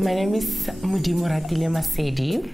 My name is Mudimo Ratile Masedi,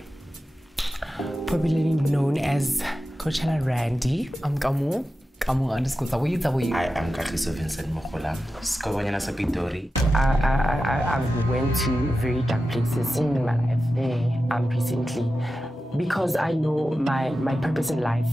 popularly known as Coachella Randy. I'm Kamo. Kamo underscore Taboyi Taboyi. I am Kagiso Vincent Mokola. Skobanyana sa Pitori. I, I, I, I've went to very dark places in my life um, recently because I know my, my purpose in life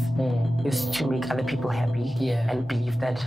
is to make other people happy Yeah. and believe that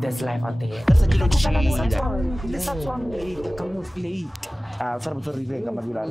there's life out there. Nasajiliwa kushinda. Nasajiliwa Ah, sana mtu riveka madula.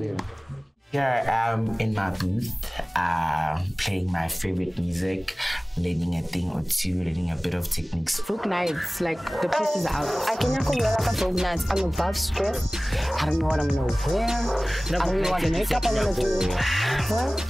Here I am in my booth, uh, playing my favorite music, learning a thing or two, learning a bit of techniques. Vogue nights, like the place is out. I can not come like a Vogue nights. I'm above stress. I don't know what I'm gonna wear. I don't know what makeup I'm gonna do. What?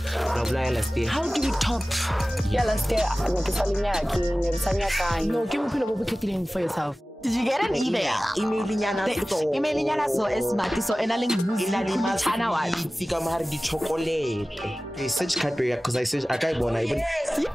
How do we top? Yeah, let's get No, give me a bit for yourself. Did you get an email? Emailing-nyana so. Emailing yana so e smart so ena leng China one. I search Cadbury because I search I can't even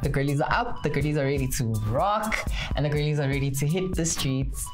The girlies are up, the girlies are ready to rock, and the girlies are ready to hit the streets.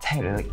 Totally.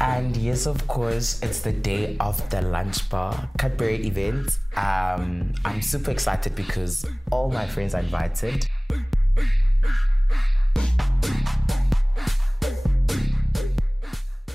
And yes, of course, it's the day of the lunch bar Cadbury event. Um, I'm super excited because all my friends are invited.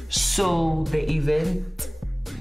So the event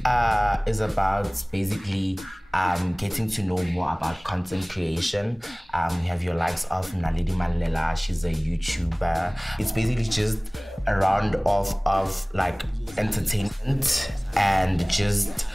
uh, is about basically um, getting to know more about content creation. Um, we have your likes of Naledi Malela, she's a YouTuber. It's basically just a round off of like entertainment and just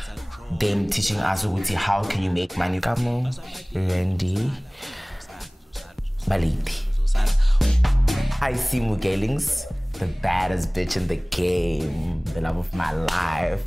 them teaching us how can you make money. Kamo, Randy, Baliti. I see Mugelings, the baddest bitch in the game, the love of my life.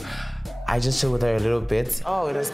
I just chill with her a little bit. Oh, it has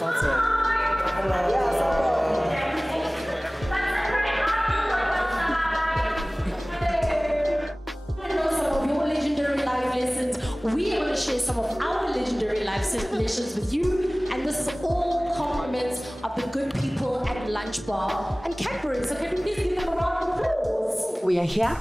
life with you. And this is all compliments of the good people at Lunch Bar and Cadbury. So can you please give them a round of applause? We are here,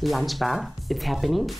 lunch bar. It's happening.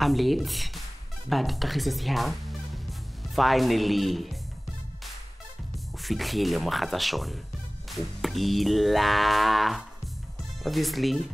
I'm late, but Kahis is here. Finally, ufihlile mogatsa Sean. Upila. Obviously,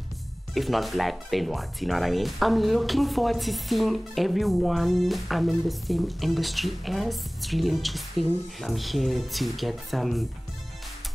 if not black, then what? You know what I mean? I'm looking forward to seeing everyone I'm in the same industry as. It's really interesting. I'm here to get some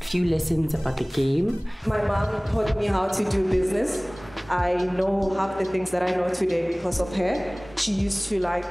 few lessons about the game. My mom taught me how to do business. I know half the things that I know today because of her. She used to like,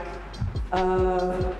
uh,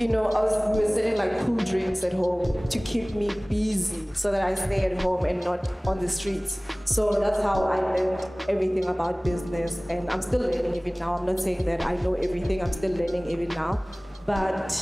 you know, I was, we were selling like cool drinks at home to keep me busy so that I stay at home and not on the streets. So that's how I learned everything about business. And I'm still learning even now. I'm not saying that I know everything, I'm still learning even now. But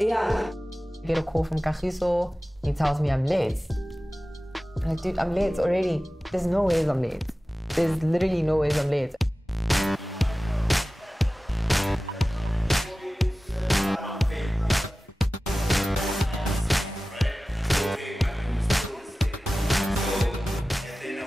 yeah. I get a call from Kagiso. He tells me I'm late. I'm like, dude, I'm late already. There's no ways I'm late. There's literally no ways I'm late.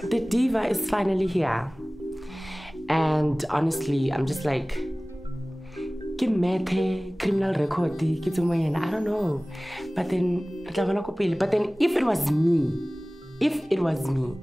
The diva is finally here. And honestly, I'm just like, ke methe criminal record ke tse mo i don't know. But then but then if it was me if it was me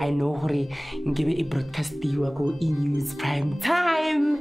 i know gore nkebe e broadcastiwa ko e-news prime time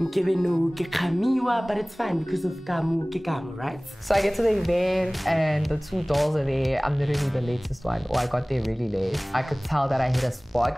nkebe no ke kgamiwa but it's fine because of kamu ke kamu right So I get to the event and the two dolls are there. I'm literally the latest one. Or I got there really late. I could tell that I hit a spot.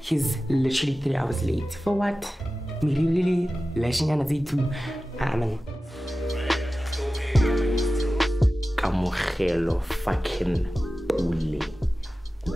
he's literally three hours late for what really lashinyana tse two amen ah, Kamogelo fucking pule.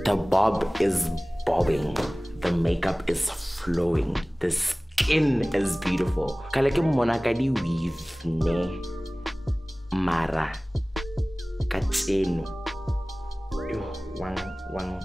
The bob is bobbing. The makeup is flowing. The skin is beautiful. Kale ke mmona ka di weave ne mara ka tseno. Yo, one one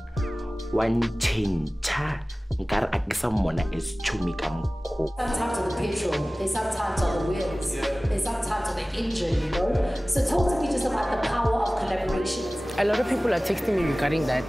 one chencha. Nkare a ke sa mmona as chumi ka mokgwa. Sometimes of the petrol, there's sometimes of the wheels, there's sometimes of the engine, you know? So talk to me just about the power of collaborations. A lot of people are texting me regarding that.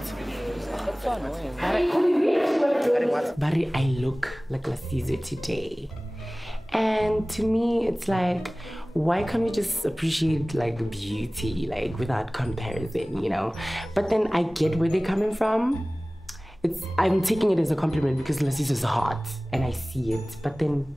Barry, I look like Lasizwe today. And to me, it's like, why can't we just appreciate like beauty, like without comparison, you know? But then I get where they're coming from. It's I'm taking it as a compliment because Lasizwe is hot and I see it. But then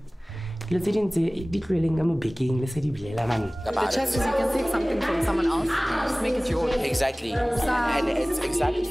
dilo tse ding tse di tloeleng ka mo bekeng le se di bolela man The chances you can take something from someone else, just make it yours. Exactly. And it's exactly.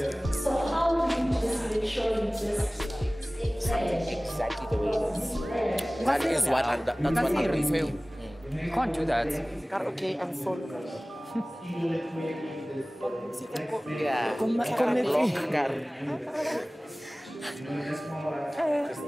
So how do you just make sure you just exactly the way it is. That is what I, that, that's what I really You can't do that. God, okay, I'm so Yeah. It's.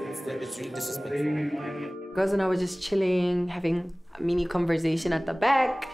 Girls and I were just chilling, having a mini conversation at the back.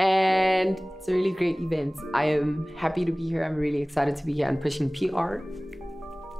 And it's a really great event. I am happy to be here. I'm really excited to be here and pushing PR.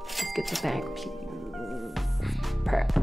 Let's get the bag, please. Perfect.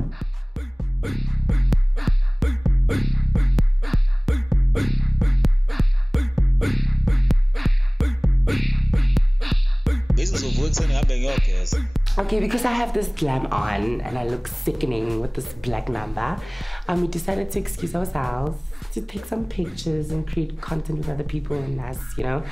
bezingizovuka ekuseni ngihambe ngiyogeza Okay, because I have this glam on and I look sickening with this black number, um, we decided to excuse ourselves to take some pictures and create content with other people and us, you know,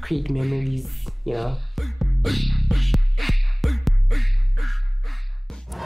create memories, you know.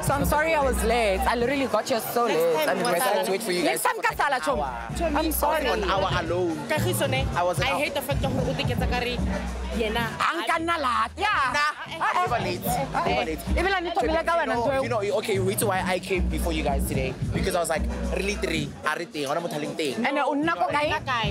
So I'm sorry I was late. I literally got here so late. And we decided to wait for you guys. Next time ka sala chom. I'm sorry. One hour alone. I was an i hour. hate the fact gore o teketsa ka re yena Ang ka nna lahat. Yeah. I'm never late. Never late. Ebile ni thomile ka You know, you know, okay, wait why I came before you guys today because I was like, really three, ari teng, ona mothaling teng. And o nna ko kae? kae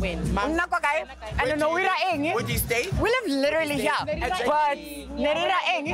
wena O nna ko kae? And no wira eng? Where do you stay? We live literally here. But nerira eng?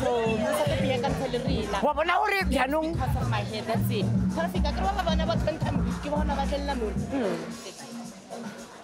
so mo sa tepia ka ntlha le rila Wa bona hore jaanong because of my head that's it traffic ka re ba bona ba tsenta ke bona ba tlela mo hmm.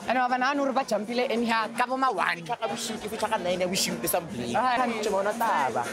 And wa bona hore ba jumpile in here ka bo ma one. Ka bosigo ke fitlha ka nine ya bosigo ke sa blame. Ke bona taba.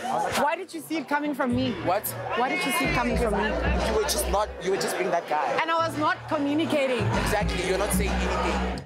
Why did you see it coming from me? What? Why did you see it coming from me? You were just not, you were just being that guy. And I was not communicating. Exactly, you're not saying anything.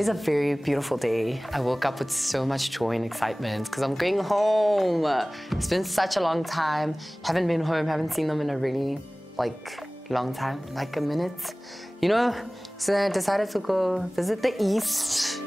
Today's a very beautiful day. I woke up with so much joy and excitement because I'm going home. It's been such a long time. Haven't been home, haven't seen them in a really like long time, like a minute. You know? So then I decided to go visit the east.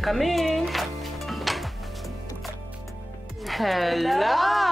Come in. Hello. How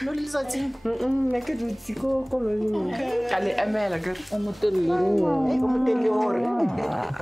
so hot no le letsatsing nna ke dutse ko koloing ka le emela ke o motelele gore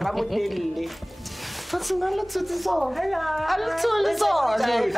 ba motelele fatsena le tshotse sone a le tshole sone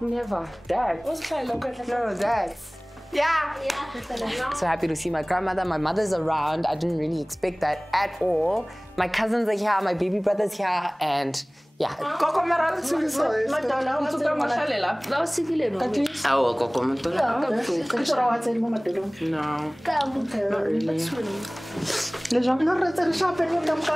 never. Dad no dad So happy to see my grandmother. My mother's around. I didn't really expect that at all. My cousins are here, my baby brother's here, and yeah. aowa kokomotola no.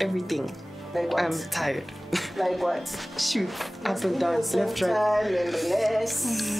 Everything i'm tired. Like what? Shoot. Up and down left right.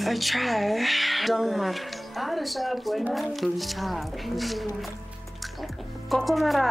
I try don't matter Ah, the sharp one. I'm sharp kokomara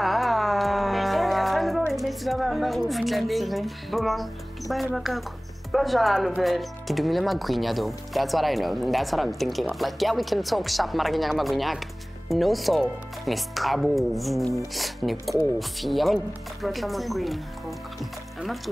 emetse ba bangwe ba go fitlhaneng bomang ba le bakako ba jalo vele Ke dumile magwinya though. That's what I know. That's what I'm thinking of. Like, yeah, we can talk shop mara ke nyaka magwinya. aka. No so. Nesiqabovu, nekofi. Yabona? batla makwena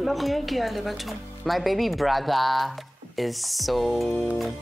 makwenya ke ale batho My baby brother is so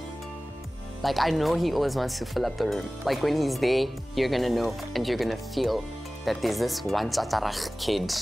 like I know he always wants to fill up the room. Like when he's there, you're gonna know and you're gonna feel that there's this one chatarach kid.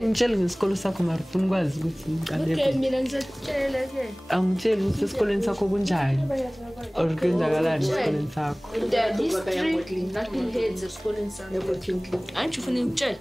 Încerc să scol să acum ar pun goaz guțin. Ok, bine, înțeleg Am încerc să scol în saco bunjai. Ori când aga la scol în saco. Da, district, nakil hezer scol în saco. Mm. Am ce funim cel.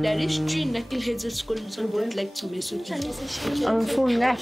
Da, district, nakil hezer scol în saco. Bot like to message. Am fundat.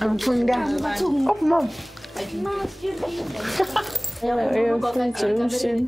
Am fundat. Op, mom. Mama, angifuni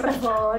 ka mom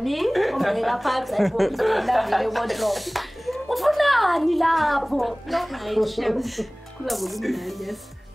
ufunani lapho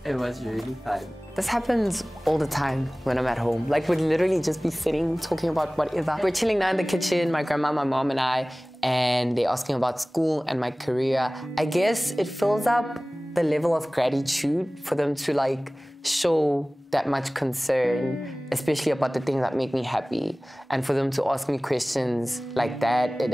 it was really fun. This happens all the time when I'm at home. Like we'd literally just be sitting talking about whatever. We're chilling now in the kitchen, my grandma, my mom, and I, and they're asking about school and my career. I guess it fills up the level of gratitude for them to like show that much concern, mm. especially about the things that make me happy. And for them to ask me questions like that, it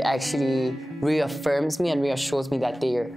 actually mm. reaffirms me and reassures me that they're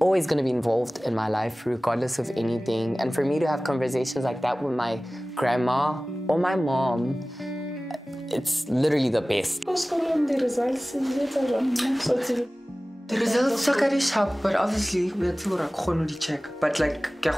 always going to be involved in my life, regardless of mm. anything. And for me to have conversations like that with my grandma or my mom, it's literally the best. The results are kind of sharp, but obviously we have to go to check. But like, ke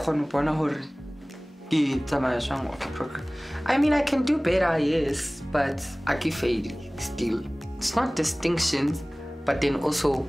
a kgona ho bona hore ke tsamaya jwang with the program. I mean, I can do better, yes, but I keep fail still. It's not distinctions, but then also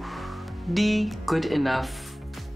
the good enough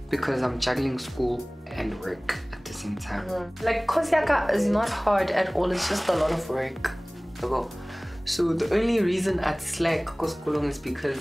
because I'm juggling school and work at the same time. Mm. Like, Kosiaka is not hard at all, it's just a lot of work. So the only reason I'd slack Koskolong is because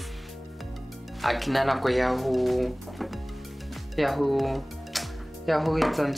akina nako ya ho ya ho ya ho etsa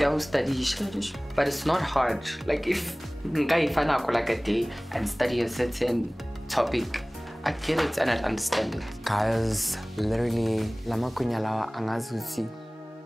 ya ho studisha but it's not hard. Like if nka ifa nako like a day and study a certain topic I get it and I understand it. Cause literally, lama kunyalawa angazuzi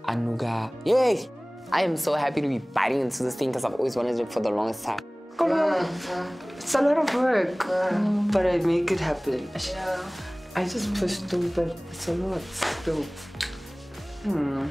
anuga. Yay! I am so happy to be biting into this thing because I've always wanted it for the longest time. it's a lot of work. But I make it happen. I just push through but it's a lot still. Hmm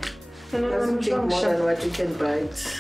Doesn't more than what you can bite.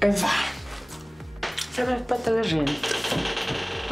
Ever. Sabi patala rent.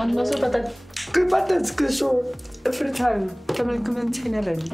Ano sa patag? Ke patag ke so every time. Kami ko maintain rent.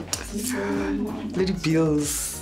Little bills.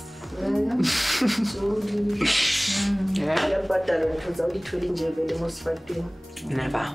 Yeah. Uyabhadala ngithoza uyithole nje vele mosifatini. Never.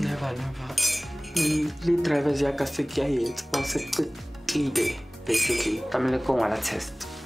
Never, never. Le drivers ya ka se ke a etsa ba se qetile basically. Tlamehile ko ngwala test. And then I'm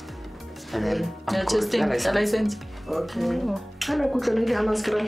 Yeah, good. testing, Yeah, a license. Okay. Kana kutlolile amaskram.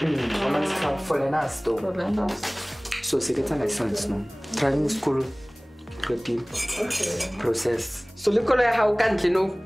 Mm, for Lenas though. So se ketsa license no. Driving school. Qetile. Okay. Process. So le kolo ya hao ka ntle no.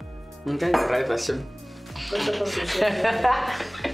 Nka e drive shem.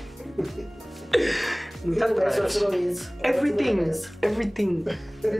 Everything, everything,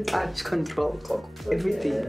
touch control, everything.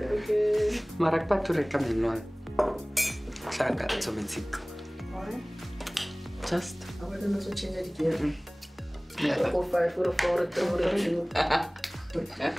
Mara ke batho reka menwana. Tlaka automatic. Just. I want to know change the gear. Yeah. Four, five, four, four, three, two.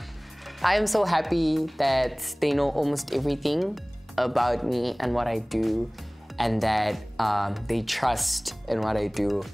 I am so happy that they know almost everything about me and what I do, and that um, they trust in what I do,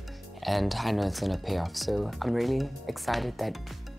and I know it's gonna pay off. So I'm really excited that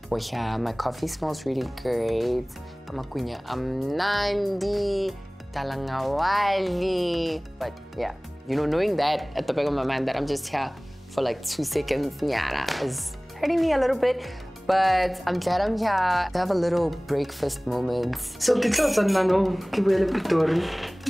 we're here. My coffee smells really great. I'm a Amakunya, I'm Nandi, Talangawali. But yeah, you know, knowing that at the back of my mind that I'm just here for like two seconds, nyana, is hurting me a little bit. But I'm glad I'm here to have a little breakfast moment. So ke tlo tswa nna no ke boele Pitori.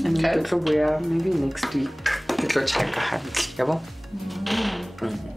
And ke tlo boya maybe next week. Ke tlo check hantle, yabo? Mm-hmm.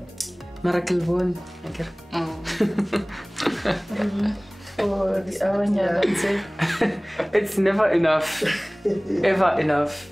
Mara ke le bone, akere. Mm. For the hour nyana tse. It's never enough. Ever enough.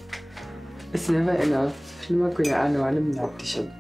It's never enough. Le makwenya ano a le monate shem.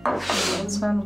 It's fine,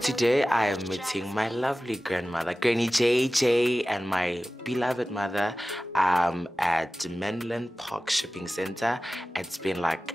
Today I am meeting my lovely grandmother, Granny JJ, and my beloved mother um, at Menlyn Park Shopping Center. It's been like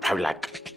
probably like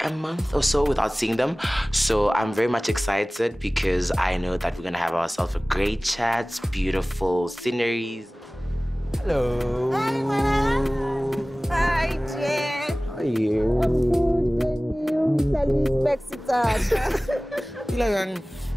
a month or so without seeing them. So I'm very much excited because I know that we're gonna have ourselves a great chat, beautiful sceneries. Hello. Hi, Jen. How are you? Kailangan.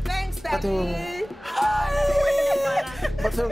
Thanks, Daddy. Batung.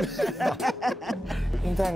Intang.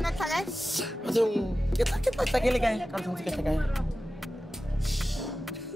Na tagay. Kita kita. Kalau kita kita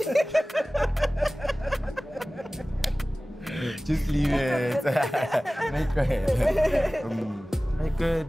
Just leave it. Make it. Um, Make good.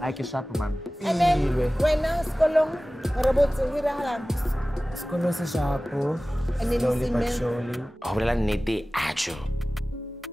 Like a sharp man. And then, when now, skolong, marabot sa hirahalan. Skolo sa shapo. And then Slowly but surely. Ho bolela nnete ajo.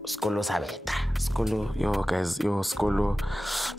Skolo sa beta. Skolo yo guys yo skolo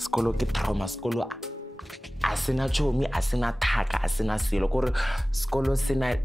skolo ke trauma skolo a sena chomi a sena thaka a sena selo kore skolo sena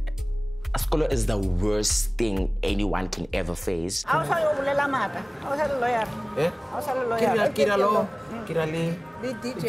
skolo is the worst thing anyone can ever face. Ako sa iyo, bulela mata. Ako sa lawyer. Eh? Ako sa lawyer. Kira kira lo. Kira le. Di DJ.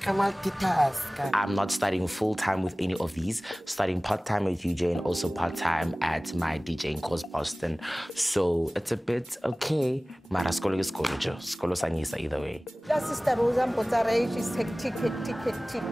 Kamal kitas. I'm not studying full time with any of these. Studying part time with UJ and also part time at my DJing course Boston. So it's a bit okay. Mara skolo ke skolo jo. Skolo sanyisa either way. La sister Rosa Mpotare, she's hectic, hectic, hectic.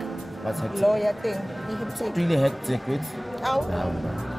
What's hectic? Lawyer thing. Di hectic. Really hectic with. Aw. Um,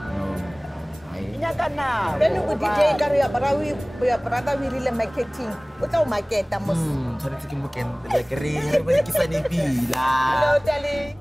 no. Inyaka na. Beno go DJ ka re ya barawi ya brother we really marketing. O tla o marketa mos. Hmm, tshwanetse ke mo kente like re re ba ikisane pila. Hello, darling.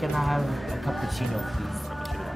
Can I have a cappuccino please?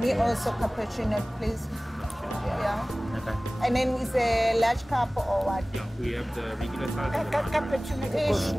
Me also cappuccino, please. Yeah. Okay. And then is a large cup or what? We have the regular size. Cappuccino ish.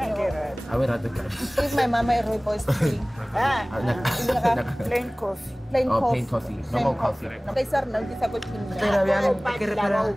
I would rather cap- Give my mama a rooibos tea. Ah, nak- Plain coffee. Plain Oh, coffee. plain coffee. Normal coffee. Kay sir na di sa ko tin. Kaya bjang, kaya- kaya-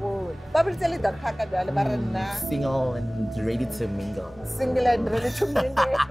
Ba bil tseli da phaka dale ba re nna Single and ready to mingle. single and ready to mingle.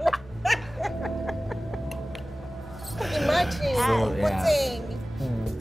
Imagine. So, yeah.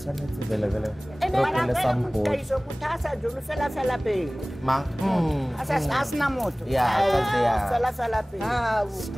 Kutseng. Hmm, tshwanetse vele vele. And Re then phele sample. kaiso kuthasa jolo fela fela pele Ma. Hmm. a sena motho Yeah, because they are- fela fela pele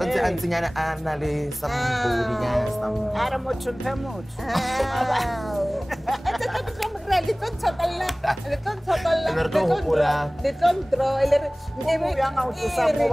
Ntse a ntsenyana a na le sambodinyana some- a re motho mphe motho Le tlo ntshokalla. Le tlo ntshokalla. Le re tlo hopola. Le tlo ndraw. Le re Mo yang a o tlosa mo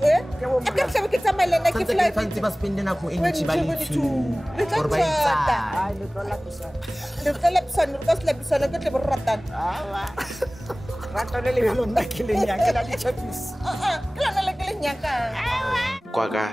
bathong ba heno Eh? A ka re shabe ke tsamaya le nna ke Tshwanetse fly. ke tshwanetse ba spende nako e ntši ba le Twenty, two Le tlo gore ba tshota. itsane. le tlo lapisana Le tlo lapisana, re ka se lapisana ke tle bo re ratana. rato le lebelo nna ke lenyang ke la ditšhapisi Ah, ah, Ke lona le ke le nyakang. Kwaka.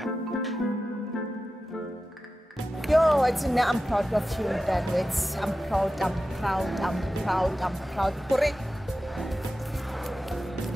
Yo, it's now I'm proud of you, Dad. It's I'm proud, I'm proud, I'm proud, I'm proud. Kore,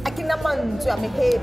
akina mantswe, I'm happy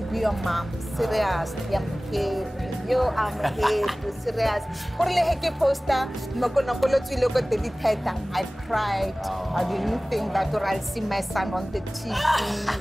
to be your mom. Serious, I'm happy. Yo, I'm happy, serious. Kore heke poster, nako nako lo tswile ko daily thetha. I cried. I didn't think that or I'll see my son on the TV.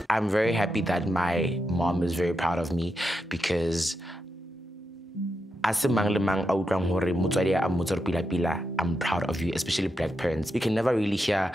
I'm very happy that my mom is very proud of me because a se mang le mang a utlwang hore motswadi a mmotsa hore pila pila i'm proud of you especially black parents. We can never really hear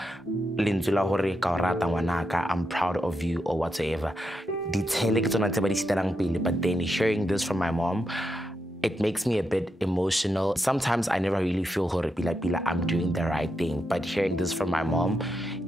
lentswe la hore ka o rata ngwanaka i'm proud of you or whatsoever. Ditshele ke tsona tse ba di sitelang pele but then hearing this from my mom it makes me a bit emotional. Sometimes I never really feel hore pila pila I'm doing the right thing, but hearing this from my mom,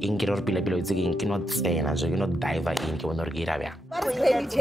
in ke re hore pila pila o itse keng, ke no tsena jo, ke no dive in, ke bona hore ke. Ba re Kenny J,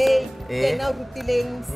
Eh? ke na o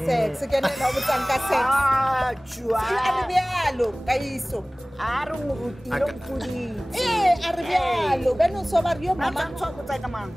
sex, ke na o botsang ka sex. Ah, chua. A re bjalo, Kagiso. a re mo rutile mpoditse Eh, a re bjalo. Beno so ba re yo mama. mama ntho a botsa ka mang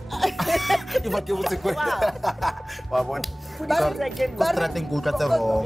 Ke ba ke botse kwe. Wa bona. Ba re- Ko strateng ke utlwa tse wrong.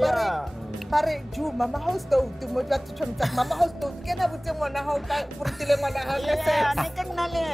ba re- ju mama ha o stoutu mo tla tshwantsa mama ha o ke na botse ngwana ha ka o ngwana ha ka Yeah, ne sex. ke nna le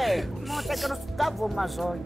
motse ka voma sone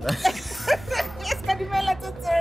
Yes, ka dimela tse tse.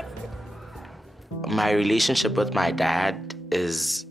My relationship with my dad is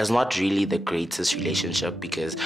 is not really the greatest relationship because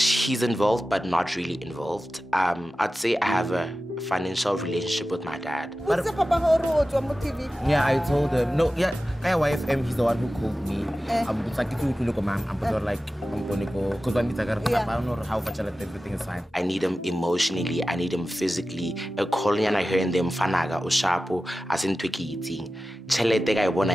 he's involved, but not really involved. Um, I'd say I have a financial relationship with my dad. What's up about her road on TV? Yeah, I told him. No, yeah, kaya YFM, he's the one who called me. Eh. Um, it's like, itu tulo ma'am. I'm uh, like, I'm gonna go. Because when it's like, Yeah. I don't know how much everything is fine. I need him emotionally. I need him physically. A calling and I hear them fanaga o shapo as in twiki eating. Chelete ka ibona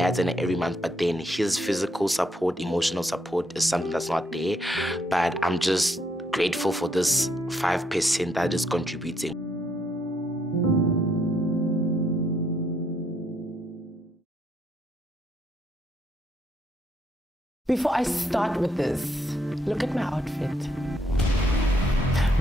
ya tsena every month, but then his physical support, emotional support is something that's not there. But I'm just grateful for this five percent that is contributing. Before I start with this, look at my outfit.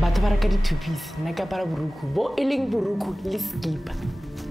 Batho ba reka di-two-piece, nna ke apara borukhu bo e leng borukhu le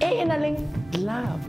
e e nang leng glove.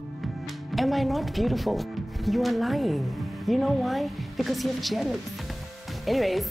Am I not beautiful? You are lying. You know why? Because you're jealous. Anyways,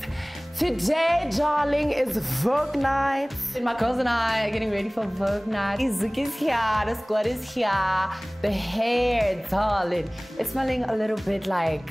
today, darling, is Vogue night. And my girls and I are getting ready for Vogue night. Izuki is here, the squad is here, the hair, darling. It's smelling a little bit like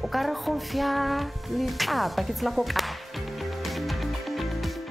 okare khofia litapa, like it's like.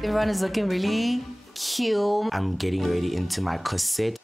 Everyone is looking really cute. I'm getting ready into my corset.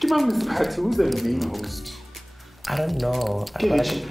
Come on, Miss Patty, who's the main host? I don't know. I, Okay, but she-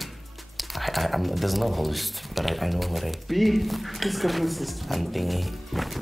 I, I, I'm, there's no host, but I, I know what I. B, this couple sister. I'm thinking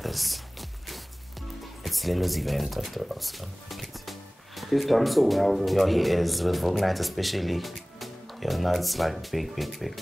this. It's Lilo's event after all, so. He's done so well, though. Yo, he is with Vogue Night especially. Yo, now it's like big, big, big.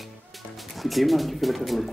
He came out, you feel like a little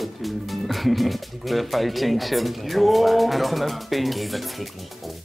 got We're fighting him. Yo, Yo, hands on his face. Gays are taking over.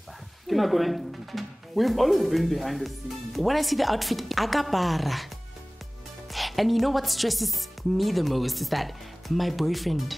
You're not gonna. We've always been behind the scenes. When I see the outfit, agapara. And you know what stresses me the most is that my boyfriend.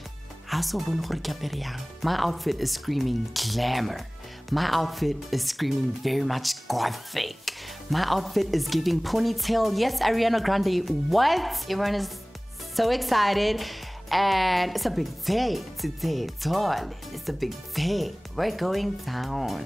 My outfit is screaming glamour. My outfit is screaming very much gothic. My outfit is giving ponytail. Yes, Ariana Grande. What? Everyone is so excited. And it's a big day today, darling. It's a big day. We're going down.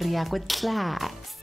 With class.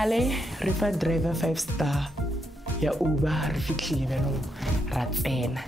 Ke re na bale re fa driver five star ya Uber re fitlhile bjanong ra tsena.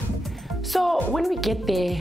So when we get there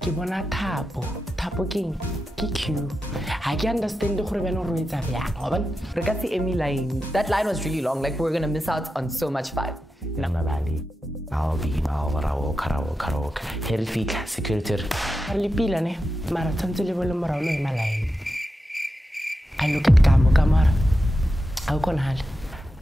ke bona Thapo. Thapo ke eng? ke Q. Ha ke understand gore bjanong re o etsa bjang. wa bona? Re ka se eme line. That line was really long. Like, we're gonna miss out on so much fun. Namabali. I'll be now karaoke karaoke karaoke. Here fitlha security. Re le pila ne mara tshwanetse le bo le morao lo ema line. I look at Kamo Kamara.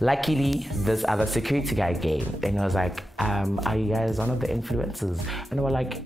Luckily, this other security guy came and he was like, um, Are you guys one of the influencers? And we're like,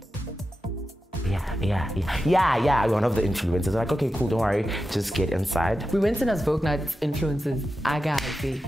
Yeah, yeah, yeah, yeah, yeah, we're one of the influencers. Like, okay, cool, don't worry, just get inside. We went in as Vogue Nights influencers. Aga, see.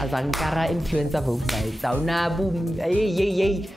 As Ankara influencer Vogue. Sauna, boom, yay, yay, yay.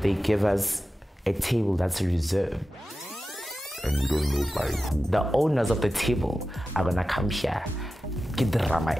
They give us a table that's reserved. And we don't know by who. The owners of the table are gonna come here. Get the rama.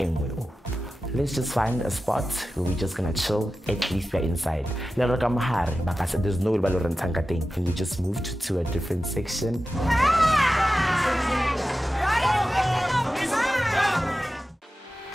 Let's just find a spot where we're just gonna chill. At least we're inside. Ba ka se- There's no way teng. And we just moved to a different section.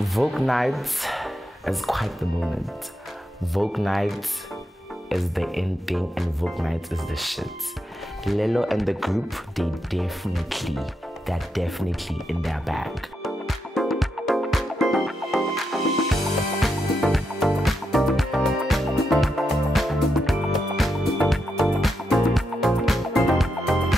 Vogue Nights is quite the moment. Vogue Nights is the end thing and Vogue Nights is the shit. Lelo and the group, they definitely, they're definitely in their bag.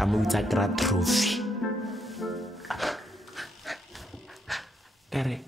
Ka mo itsa kry trophy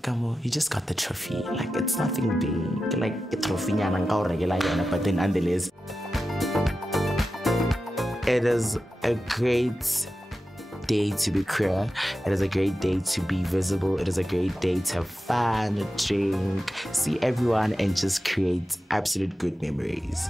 ka mo you just got the trophy like it's nothing big like ke trophy nyana nka o rekela yona but then nonetheless it is a great day to be queer. It is a great day to be visible. It is a great day to have fun, drink, see everyone, and just create absolute good memories.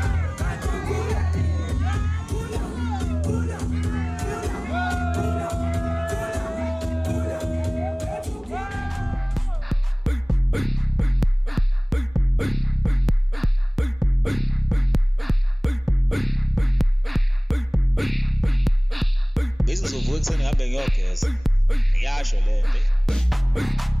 I should live.